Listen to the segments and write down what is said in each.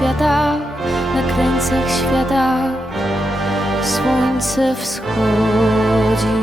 świata, na krańcach świata słońce wschodzi.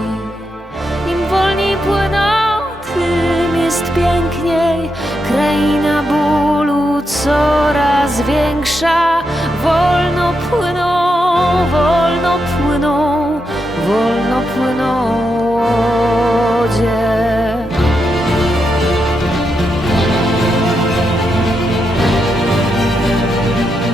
Im wolniej płyną, tym jest piękniej. Kraina bólu coraz większa.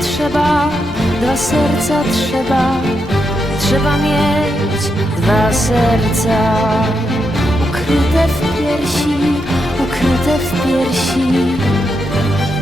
Trzeba, dwa serca trzeba, trzeba mieć dwa serca. Ukryte w piersi, ukryte w piersi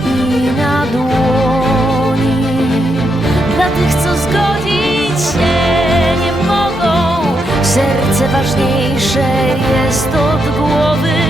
i na dłoni. Dla tych, co zgodzić się nie mogą, serce ważniejsze jest od głowy.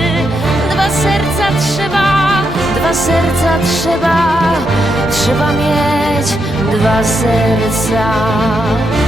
Dwa serca trzeba, dwa serca trzeba, dwa serca. Ja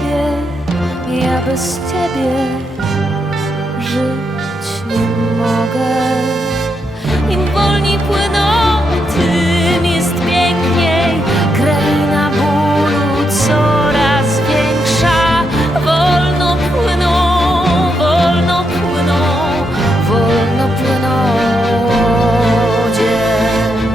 тебе, я без тебе жить.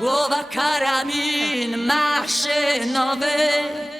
Głowa karabin maszynowy.